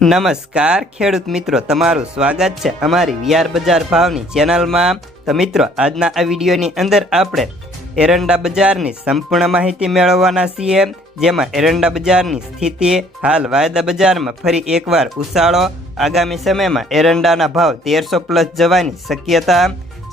નમસ્કાર, ખેડૂત મિત્રો, તમારું સ્વાગત છે અમારી વિયાર બજાર ભાવની ચેનલમાં. તો મિત્રો, આજના આ વિડીયોની અંદર આપણે એરંડા બજારની સંપૂર્ણ માહિતી મેળવવાના છીએ. જેમાં એરંડા બજારની સ્થિતિ, હાલ વાયદા બજારમાં ફરી એકવાર ઉછાળો. આગામી સમયમાં એરંડાના ભાવ તેરસો પ્લસ જવાની શક્યતા.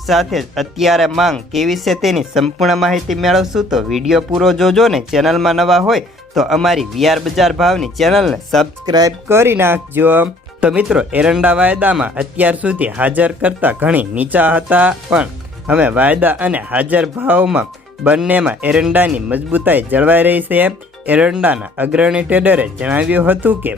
સાથે જ અત્યારે માંગ કેવી છે તેની સંપૂર્ણ માહિતી મેળવશું. તો વીડિયો પૂરો જોજો ને ચેનલમાં નવા હોય તો અમારી વિયાર બજાર ભાવની ચેનલને સબસ્ક્રાઇબ કરી નાખજો. તો મિત્રો, એરંડા વાયદામાં અત્યાર સુધી હાજર કરતાં ઘણી નીચા હતા, પણ હવે વાયદા અને હાજર ભાવમાં બંનેમાં એરંડાની મજબૂતાઈ જળવાઈ રહી છે. એરંડાના અગ્રણી ટ્રેડરે જણાવ્યું હતું કે,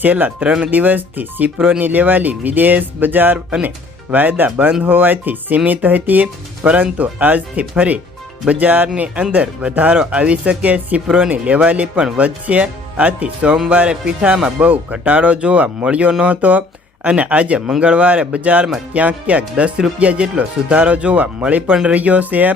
છેલ્લા ત્રણ દિવસથી સિપ્રોની લેવાલી વિદેશ બજાર અને વાયદા બંધ હોવાથી સીમિત હતી, પરંતુ આજથી ફરી બજારની અંદર વધારો આવી શકે, સિપ્રોની લેવાલી પણ વધશે. આથી સોમવારે પીઠામાં બહુ ઘટાડો જોવા મળ્યો નહોતો અને આજે મંગળવારે બજારમાં ક્યાંક ક્યાંક દસ રૂપિયા જેટલો સુધારો જોવા મળી પણ રહ્યો છે.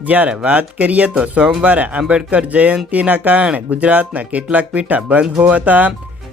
જ્યારે વાત કરીએ તો સોમવારે આંબેડકર જયંતિના કારણે ગુજરાતના કેટલાક પીઠા બંધ હતા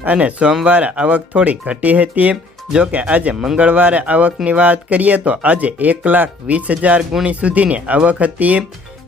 અને સોમવારે આવક થોડી ઘટી હતી. જો કે આજે મંગળવારે આવકની વાત કરીએ તો આજે એક લાખ વીસ હજાર ગુણી સુધીની આવક હતી.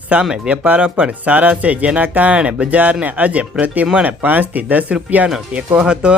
સામે વેપારો પણ સારા છે, જેના કારણે બજારને આજે પ્રતિ મણે પાંચથી દસ રૂપિયાનો ટેકો હતો.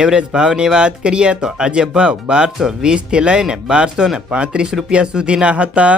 એવરેજ ભાવની વાત કરીએ તો આજે ભાવ બારસો વીસથી લઈને બારસો ને પાંત્રીસ રૂપિયા સુધીના હતા.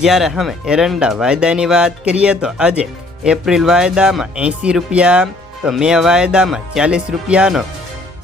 જ્યારે હવે એરંડા વાયદાની વાત કરીએ તો આજે એપ્રિલ વાયદામાં એંસી રૂપિયા, તો મે વાયદામાં ચાલીસ રૂપિયાનો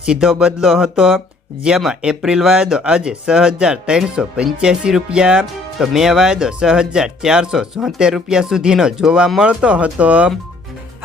સીધો બદલો હતો. જેમાં એપ્રિલ વાયદો આજે છ હજાર ત્રણસો પંચ્યાસી રૂપિયા, તો મે વાયદો છ હજાર ચારસો છોતેર રૂપિયા સુધીનો જોવા મળતો હતો.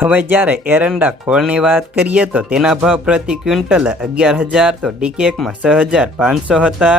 હવે જ્યારે એરંડા ખોળની વાત કરીએ તો તેના ભાવ પ્રતિ ક્વિન્ટલ અગિયાર હજાર, તો ડીકેકમાં છ હજાર પાંચસો હતા.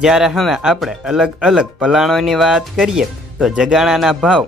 જ્યારે હવે આપણે અલગ અલગ પલાણોની વાત કરીએ, તો જગાણાના ભાવ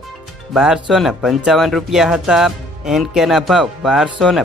બારસો પંચાવન રૂપિયા હતા, એનકેના ભાવ બારસો ને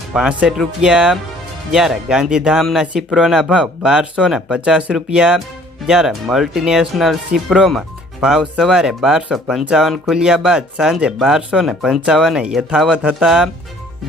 રૂપિયા જ્યારે ગાંધીધામના સિપ્રોના ભાવ બારસો ને પચાસ રૂપિયા, જ્યારે મલ્ટીનેશનલ સિપ્રોમાં ભાવ સવારે બારસો પંચાવન ખુલ્યા બાદ સાંજે બારસો ને પંચાવન યથાવત હતા.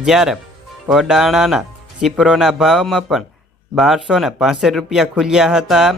જ્યારે પોડાણાના સિપ્રોના ભાવમાં પણ બારસો ને પાસઠ રૂપિયા ખુલ્યા હતા.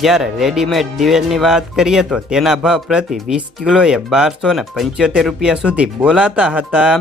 જ્યારે રેડીમેડ દિવેલની વાત કરીએ તો તેના ભાવ પ્રતિ વીસ કિલોએ બારસો ને પંચોતેર રૂપિયા સુધી બોલાતા હતા.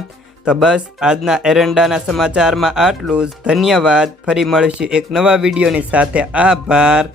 તો બસ, આજના એરંડાના સમાચારમાં આટલું જ. ધન્યવાદ. ફરી મળીશું એક નવા વિડીયોની સાથે. આભાર.